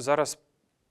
зараз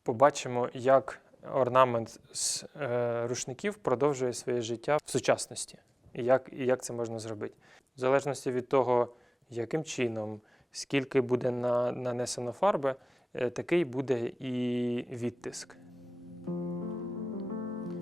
побачимо, як орнамент з е, рушників продовжує своє життя в сучасності, і як, і як це можна зробити. В залежності від того, яким чином, скільки буде на, нанесено фарби, е, такий буде і відтиск.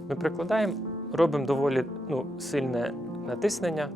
Ми прикладаємо, робимо доволі ну, сильне натиснення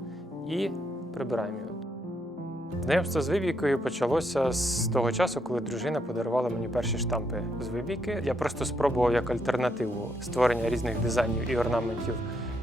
і прибираємо його. Знайомство з вибійкою почалося з того часу, коли дружина подарувала мені перші штампи з вибійки. Я просто спробував як альтернативу створення різних дизайнів і орнаментів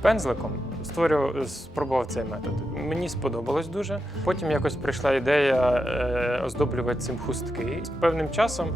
пензликом. Створював, спробував цей метод. Мені сподобалось дуже. Потім якось прийшла ідея е, оздоблювати цим хустки. З певним часом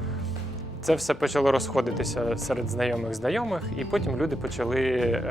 це все почало розходитися серед знайомих знайомих, і потім люди почали е,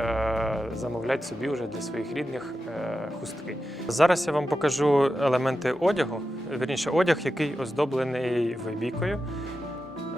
замовляти собі вже для своїх рідних е, хустки. Зараз я вам покажу елементи одягу, вірніше, одяг, який оздоблений вибійкою.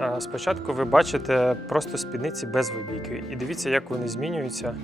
Е, Спочатку ви бачите просто спідниці без вибійки. І дивіться, як вони змінюються,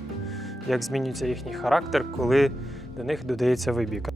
як змінюється їхній характер, коли до них додається вибійка.